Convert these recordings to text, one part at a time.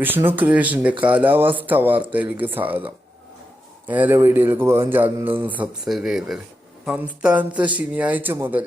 വിഷ്ണു ക്രിയേഷന്റെ കാലാവസ്ഥ വാർത്തയിലേക്ക് സ്വാഗതം. നേരെ വീഡിയോയിലേക്ക് പോകാൻ ചാനലൊന്ന് സബ്സ്ക്രൈബ് ചെയ്തത് സംസ്ഥാനത്ത് ശനിയാഴ്ച മുതൽ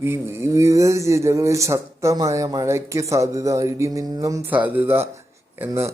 വിവിധ ജില്ലകളിൽ ശക്തമായ മഴയ്ക്ക് സാധ്യത ഇടിമിന്നും സാധ്യത എന്ന്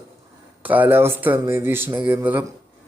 കാലാവസ്ഥാ നിരീക്ഷണ കേന്ദ്രം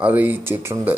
അറിയിച്ചിട്ടുണ്ട്.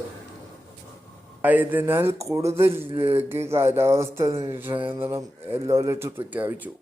ആയതിനാൽ കൂടുതൽ ജില്ലകൾക്ക് കാലാവസ്ഥാ നിരീക്ഷണ കേന്ദ്രം യെല്ലോ അലർട്ട് പ്രഖ്യാപിച്ചു.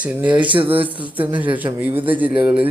ശനിയാഴ്ച ദിവസത്തിന് ശേഷം വിവിധ ജില്ലകളിൽ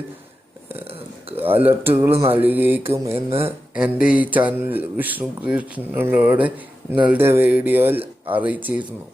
അലർട്ടുകൾ നൽകിയേക്കും എന്ന് എന്റെ ഈ ചാനൽ വിഷ്ണു കൃഷ്ണനോട് ഇന്നലത്തെ വീഡിയോയിൽ അറിയിച്ചിരുന്നു.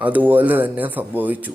അതുപോലെ തന്നെ സംഭവിച്ചു.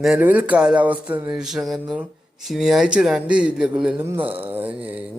നിലവിൽ കാലാവസ്ഥ നിരീക്ഷണ ശനിയാഴ്ച രണ്ട് ജില്ലകളിലും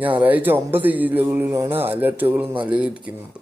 ഞായറാഴ്ച ഒമ്പത് ജില്ലകളിലുമാണ് അലർട്ടുകൾ നൽകിയിരിക്കുന്നത്.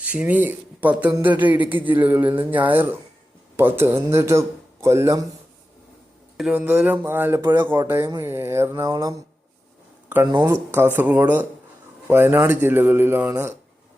ശനി പത്തനംതിട്ട ഇടുക്കി ജില്ലകളിലും ഞായർ പത്തനംതിട്ട കൊല്ലം തിരുവനന്തപുരം ആലപ്പുഴ കോട്ടയം എറണാകുളം കണ്ണൂർ കാസർഗോഡ് വയനാട് ജില്ലകളിലാണ്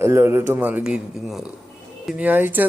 അലർട്ട് നൽകിയിരിക്കുന്നത്. ശനിയാഴ്ച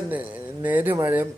നേര് മഴയും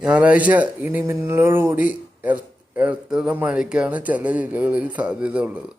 ഞായറാഴ്ച ഇടിമിന്നലോടുകൂടി ഇടത്തര മഴയ്ക്കാണ് ചില ജില്ലകളിൽ സാധ്യത ഉള്ളത്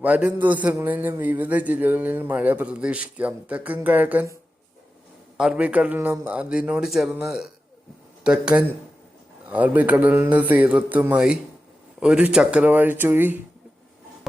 വരും ദിവസങ്ങളിലും വിവിധ ജില്ലകളിൽ മഴ പ്രതീക്ഷിക്കാം. തെക്കൻ കിഴക്കൻ അറബിക്കടലിനും അതിനോട് ചേർന്ന് തെക്കൻ അറബിക്കടലിന്റെ തീരത്തുമായി ഒരു ചക്രവാഴി ചുഴി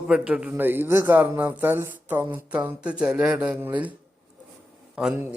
പെട്ടിട്ടുണ്ട്. ഇത് കാരണത്താൽ സംസ്ഥാനത്ത് ചിലയിടങ്ങളിൽ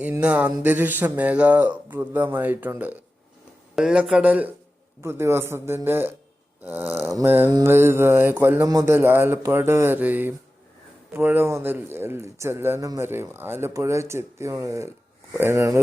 ഇന്ന് അന്തരീക്ഷ മേഘാവൃതമായിട്ടുണ്ട്. വെള്ളക്കടൽ മേഖലയിലായ കൊല്ലം മുതൽ ആലപ്പാട് വരെയും ആലപ്പുഴ മുതൽ ചെല്ലാനും വരെയും ആലപ്പുഴ ചെത്തി വയനാട്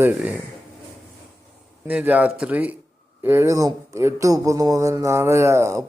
ഇന്ന് രാത്രി ഏഴ് മുപ്പ- എട്ട് മുപ്പത് മുതൽ നാളെ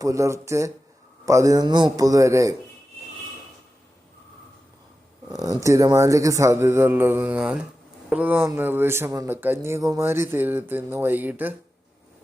പുലർച്ചെ പതിനൊന്ന് മുപ്പത് വരെ തിരമാലയ്ക്ക് സാധ്യത ജാഗ്രതാ നിർദ്ദേശമുണ്ട്. കന്യാകുമാരി തീരത്ത് ഇന്ന് വൈകിട്ട്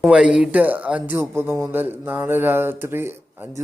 വൈകിട്ട് അഞ്ച് മുപ്പത് മുതൽ നാളെ രാത്രി അഞ്ച്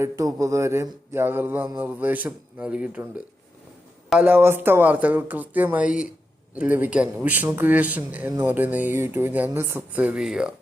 എട്ട് മുപ്പത് വരെയും ജാഗ്രതാ നിർദ്ദേശം നൽകിയിട്ടുണ്ട്. കാലാവസ്ഥ വാർത്തകൾ കൃത്യമായി ലഭിക്കാൻ വിഷ്ണു ക്രിയേഷൻ എന്ന് പറയുന്ന ഈ യൂട്യൂബ് ചാനൽ സബ്സ്ക്രൈബ് ചെയ്യുക.